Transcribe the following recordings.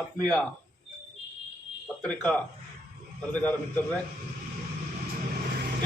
ಆತ್ಮೀಯ ಪತ್ರಿಕಾ ವರದಿಗಾರ ಮಿತ್ರರೇ,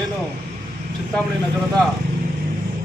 ಏನು ಚಿಂತಾಮಣಿ ನಗರದ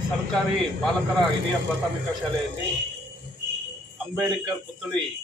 ಸರ್ಕಾರಿ ಬಾಲಕರ ಹಿರಿಯ ಪ್ರಾಥಮಿಕ ಶಾಲೆಯಲ್ಲಿ ಅಂಬೇಡ್ಕರ್ ಪುತ್ಥಳಿಗೆ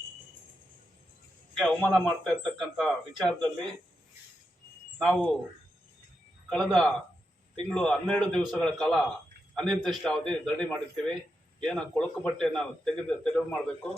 ಅವಮಾನ ಮಾಡ್ತಾ ಇರ್ತಕ್ಕಂಥ ವಿಚಾರದಲ್ಲಿ ನಾವು ಕಳೆದ ತಿಂಗಳು ಹನ್ನೆರಡು ದಿವಸಗಳ ಕಾಲ ಅನಿರ್ದಿಷ್ಟ ಅವಧಿ ಧರಣಿ ಮಾಡಿರ್ತೀವಿ. ಏನೋ ಕೊಳಕು ಬಟ್ಟೆಯನ್ನು ತೆಗೆದು ತೆರವು ಮಾಡಬೇಕು.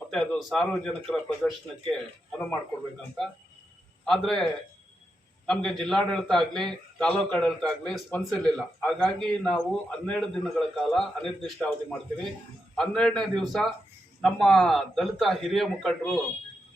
ಮತ್ತು ಅದು ಸಾರ್ವಜನಿಕರ ಪ್ರದರ್ಶನಕ್ಕೆ ಅನುವು ಮಾಡಿಕೊಡ್ಬೇಕಂತ ಆದರೆ ನಮಗೆ ಜಿಲ್ಲಾಡಳಿತ ಆಗಲಿ, ತಾಲೂಕು ಆಡಳಿತ ಆಗಲಿ ಸ್ಪಂದಿಸಿರಲಿಲ್ಲ. ಹಾಗಾಗಿ ನಾವು ಹನ್ನೆರಡು ದಿನಗಳ ಕಾಲ ಅನಿರ್ದಿಷ್ಟ ಅವಧಿ ಮಾಡ್ತೀವಿ. ಹನ್ನೆರಡನೇ ದಿವಸ ನಮ್ಮ ದಲಿತ ಹಿರಿಯ ಮುಖಂಡರು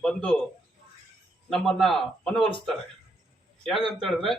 ಬಂದು ನಮ್ಮನ್ನು ಮನವೊಲಿಸ್ತಾರೆ. ಯಾಕಂತ ಹೇಳಿದ್ರೆ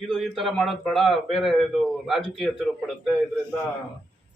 ಇದು ಈ ಥರ ಮಾಡೋದು ಬೇಡ, ಬೇರೆ ಇದು ರಾಜಕೀಯ ತಿರುಪಡುತ್ತೆ ಇದರಿಂದ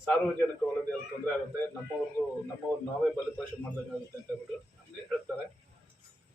ಸಾರ್ವಜನಿಕ ವಲಯದಲ್ಲಿ ತೊಂದರೆ ಆಗುತ್ತೆ ನಮ್ಮವ್ರಿಗೂ ನಮ್ಮವ್ರು ನಾವೇ ಬಲಿಪಶು ಮಾಡ್ದಂಗಾಗುತ್ತೆ ಅಂತ ಹೇಳ್ಬಿಟ್ಟು ನಮಗೆ ಹೇಳ್ತಾರೆ.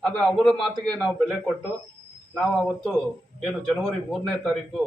ಆದರೆ ಅವರ ಮಾತಿಗೆ ನಾವು ಬೆಲೆ ಕೊಟ್ಟು ನಾವು ಅವತ್ತು ಏನು ಜನವರಿ ಮೂರನೇ ತಾರೀಕು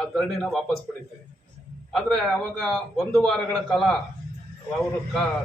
ಆ ಧರಣಿನ ವಾಪಸ್ ಪಡಿತೀವಿ. ಆದರೆ ಅವಾಗ ಒಂದು ವಾರಗಳ ಕಾಲ ಅವರು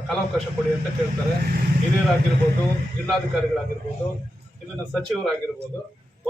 ಕಾಲಾವಕಾಶ ಕೊಡಿ ಅಂತ ಕೇಳ್ತಾರೆ. ಹಿರಿಯರಾಗಿರ್ಬೋದು, ಜಿಲ್ಲಾಧಿಕಾರಿಗಳಾಗಿರ್ಬೋದು, ಇಲ್ಲಿನ ಸಚಿವರಾಗಿರ್ಬೋದು.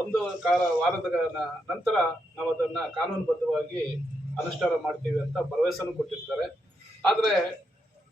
ಒಂದು ಕಾಲ ವಾರದ ನಂತರ ನಾವು ಅದನ್ನು ಕಾನೂನುಬದ್ಧವಾಗಿ ಅನುಷ್ಠಾನ ಮಾಡ್ತೀವಿ ಅಂತ ಭರವಸೆನೂ ಕೊಟ್ಟಿರ್ತಾರೆ. ಆದರೆ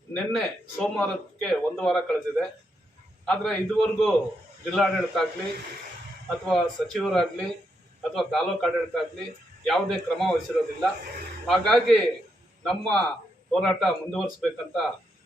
ನಿನ್ನೆ ಸೋಮವಾರಕ್ಕೆ ಒಂದು ವಾರ ಕಳೆದಿದೆ. ಆದರೆ ಇದುವರೆಗೂ ಜಿಲ್ಲಾಡಳಿತ ಆಗಲಿ ಅಥವಾ ಸಚಿವರಾಗಲಿ ಅಥವಾ ತಾಲೂಕು ಆಡಳಿತ ಆಗಲಿ ಯಾವುದೇ ಕ್ರಮ ವಹಿಸಿರೋದಿಲ್ಲ. ಹಾಗಾಗಿ ನಮ್ಮ ಹೋರಾಟ ಮುಂದುವರಿಸಬೇಕಂತ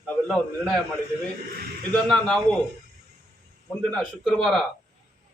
ನಾವೆಲ್ಲ ಒಂದು ನಿರ್ಣಯ ಮಾಡಿದ್ದೀವಿ. ಇದನ್ನು ನಾವು ಮುಂದಿನ ಶುಕ್ರವಾರ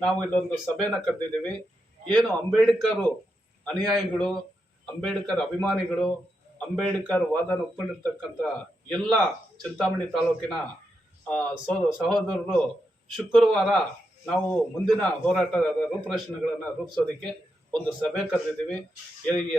ನಾವು ಇಲ್ಲೊಂದು ಸಭೆನ ಕರೆದಿದ್ದೀವಿ. ಏನು ಅಂಬೇಡ್ಕರು ಅನುಯಾಯಿಗಳು ಅಂಬೇಡ್ಕರ್ ಅಭಿಮಾನಿಗಳು, ಅಂಬೇಡ್ಕರ್ ವಾದನ ಒಪ್ಕೊಂಡಿರ್ತಕ್ಕಂಥ ಎಲ್ಲ ಚಿಂತಾಮಣಿ ತಾಲೂಕಿನ ಸೋ, ಸಹೋದರರು ಶುಕ್ರವಾರ ನಾವು ಮುಂದಿನ ಹೋರಾಟದ ರೂಪುರೇಷಣೆಗಳನ್ನು ರೂಪಿಸೋದಕ್ಕೆ ಒಂದು ಸಭೆ ಕರೆದಿದ್ದೀವಿ.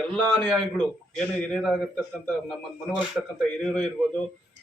ಎಲ್ಲ ಅನುಯಾಯಿಗಳು, ಏನು ಹಿರಿಯರಾಗಿರ್ತಕ್ಕಂಥ, ನಮ್ಮ ಮನವೊಲಿಸ್ತಕ್ಕಂಥ ಹಿರಿಯರು ಇರ್ಬೋದು,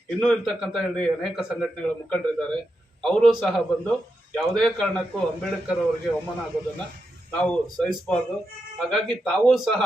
ಇನ್ನೂ ಇರ್ತಕ್ಕಂಥ ಇಲ್ಲಿ ಅನೇಕ ಸಂಘಟನೆಗಳ ಮುಖಂಡರಿದ್ದಾರೆ. ಅವರು ಸಹ ಬಂದು ಯಾವುದೇ ಕಾರಣಕ್ಕೂ ಅಂಬೇಡ್ಕರ್ ಅವರಿಗೆ ಅವಮಾನ ಆಗೋದನ್ನು ನಾವು ಸಹಿಸಬಾರ್ದು. ಹಾಗಾಗಿ ತಾವೂ ಸಹ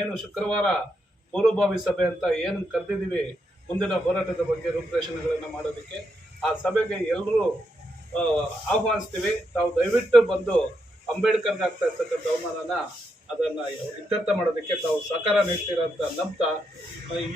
ಏನು ಶುಕ್ರವಾರ ಪೂರ್ವಭಾವಿ ಸಭೆ ಅಂತ ಏನು ಕರೆದಿದ್ದೀವಿ ಮುಂದಿನ ಹೋರಾಟದ ಬಗ್ಗೆ ರೂಪರೇಷಣೆಗಳನ್ನು ಮಾಡೋದಕ್ಕೆ. ಆ ಸಭೆಗೆ ಎಲ್ಲರೂ ಆಹ್ವಾನಿಸ್ತೀವಿ. ತಾವು ದಯವಿಟ್ಟು ಬಂದು ಅಂಬೇಡ್ಕರ್ಗೆ ಆಗ್ತಾ ಇರ್ತಕ್ಕಂಥ ಅವಮಾನನ ಅದನ್ನು ಇತ್ಯರ್ಥ ಮಾಡೋದಕ್ಕೆ ತಾವು ಸಹಕಾರ ನೀಡ್ತೀರಂತ ನಂಬ್ತಾ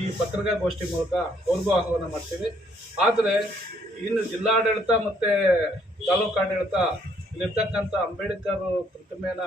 ಈ ಪತ್ರಿಕಾಗೋಷ್ಠಿ ಮೂಲಕ ಅವ್ರಿಗೂ ಆಹ್ವಾನ ಮಾಡ್ತೀವಿ. ಆದರೆ ಇನ್ನು ಜಿಲ್ಲಾಡಳಿತ ಮತ್ತು ತಾಲೂಕು ಆಡಳಿತ ಇಲ್ಲಿರ್ತಕ್ಕಂಥ ಅಂಬೇಡ್ಕರ್ ಪ್ರತಿಮೆನ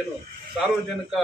ಏನು ಸಾರ್ವಜನಿಕ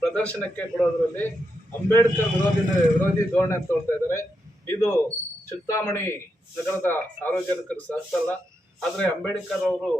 ಪ್ರದರ್ಶನಕ್ಕೆ ಕೊಡೋದ್ರಲ್ಲಿ ಅಂಬೇಡ್ಕರ್ ವಿರೋಧಿ ವಿರೋಧಿ ಧೋರಣೆ ಅಂತ ತೋರ್ತಾ ಇದ್ದಾರೆ. ಇದು ಚಿಂತಾಮಣಿ ನಗರದ ಸಾರ್ವಜನಿಕರು ಸಹಸಲ್ಲ ಆದರೆ ಅಂಬೇಡ್ಕರ್ ಅವರು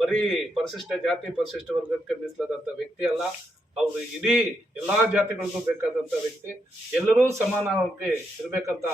ಬರೀ ಪರಿಶಿಷ್ಟ ಜಾತಿ, ಪರಿಶಿಷ್ಟ ವರ್ಗಕ್ಕೆ ಮೀಸಲಾದಂಥ ವ್ಯಕ್ತಿ ಅಲ್ಲ. ಅವರು ಇಡೀ ಎಲ್ಲಾ ಜಾತಿಗಳಿಗೂ ಬೇಕಾದಂಥ ವ್ಯಕ್ತಿ. ಎಲ್ಲರೂ ಸಮಾನವಾಗಿ ಇರಬೇಕಂತ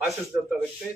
ಆಶಿಸಿದಂಥ ವ್ಯಕ್ತಿ.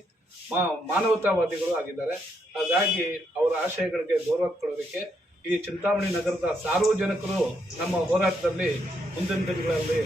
ಮಾ ಮಾನವತಾವಾದಿಗಳು ಆಗಿದ್ದಾರೆ. ಹಾಗಾಗಿ ಅವರ ಆಶಯಗಳಿಗೆ ಗೌರವ ಕೊಡೋದಕ್ಕೆ ಈ ಚಿಂತಾಮಣಿ ನಗರದ ಸಾರ್ವಜನಿಕರು ನಮ್ಮ ಹೋರಾಟದಲ್ಲಿ ಮುಂದಿನ ದಿನಗಳಲ್ಲಿ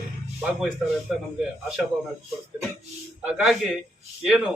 ಭಾಗವಹಿಸ್ತಾರೆ ಅಂತ ನಮಗೆ ಆಶಾಭಾವನೆ ವ್ಯಕ್ತಪಡಿಸ್ತೀನಿ. ಹಾಗಾಗಿ ಏನು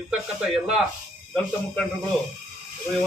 ಇರ್ತಕ್ಕಂಥ ಎಲ್ಲ ದಲಿತ ಮುಖಂಡರುಗಳು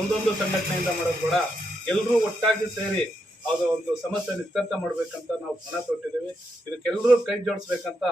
ಒಂದೊಂದು ಸಂಘಟನೆಯಿಂದ ಮಾಡೋದು ಕೂಡ ಎಲ್ಲರೂ ಒಟ್ಟಾಗಿ ಸೇರಿ ಅವರ ಒಂದು ಸಮಸ್ಯೆ ಇತ್ಯರ್ಥ ಮಾಡಬೇಕಂತ ನಾವು ಪಣ ತೊಟ್ಟಿದ್ದೀವಿ. ಇದಕ್ಕೆಲ್ಲರೂ ಕೈ ಜೋಡಿಸ್ಬೇಕಂತ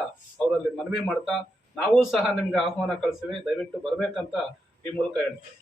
ಅವರಲ್ಲಿ ಮನವಿ ಮಾಡ್ತಾ ನಾವು ಸಹ ನಿಮ್ಗೆ ಆಹ್ವಾನ ಕಳಿಸ್ತೀವಿ. ದಯವಿಟ್ಟು ಬರಬೇಕಂತ ಈ ಮೂಲಕ ಹೇಳ್ತೀವಿ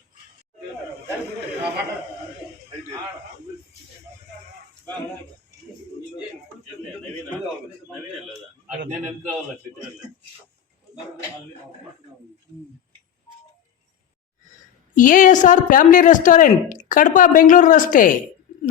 A S R family restaurant Kadapa Bengaluru ರಸ್ತೆ.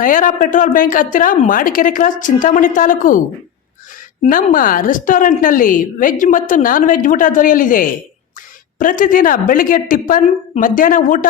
ನಯರ ಪೆಟ್ರೋಲ್ ಬ್ಯಾಂಕ್ ಹತ್ತಿರ ಮಾಡಿಕೆರೆ ಕ್ರಾಸ್ ಚಿಂತಾಮಣಿ ತಾಲೂಕು. ನಮ್ಮ ರೆಸ್ಟೋರೆಂಟ್ನಲ್ಲಿ ವೆಜ್ ಮತ್ತು ನಾನ್ ವೆಜ್ ಊಟ ದೊರೆಯಲಿದೆ. ಪ್ರತಿದಿನ ಬೆಳಿಗ್ಗೆ ಟಿಫನ್ ಮಧ್ಯಾಹ್ನ ಊಟ,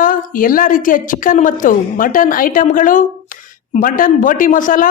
ಎಲ್ಲ ರೀತಿಯ ಚಿಕನ್ ಮತ್ತು ಮಟನ್ ಐಟಮ್ಗಳು ಮಟನ್ ಬೋಟಿ ಮಸಾಲ,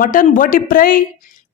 ಮಟನ್ ಬೋಟಿ ಫ್ರೈ,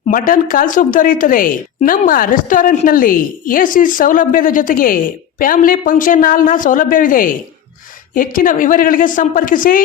ಮಟನ್ ಕಾಲ್ ಸೂಪ್ ದೊರೆಯುತ್ತದೆ. ನಮ್ಮ ರೆಸ್ಟೋರೆಂಟ್ನಲ್ಲಿ ಎ ಸಿ ಸೌಲಭ್ಯದ ಜೊತೆಗೆ ಫ್ಯಾಮಿಲಿ ಫಂಕ್ಷನ್ ಹಾಲ್ನ ಸೌಲಭ್ಯವಿದೆ. ಹೆಚ್ಚಿನ ವಿವರಗಳಿಗೆ ಸಂಪರ್ಕಿಸಿ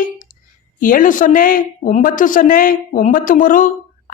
ಏಳು ಸೊನ್ನೆ ಒಂಬತ್ತು ಸೊನ್ನೆ ಒಂಬತ್ತು ಮೂರು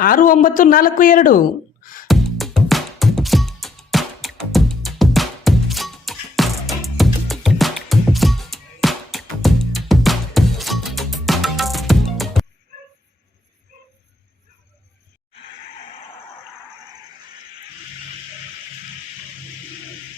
ಆರು ಒಂಬತ್ತು ನಾಲ್ಕು ಎರಡು.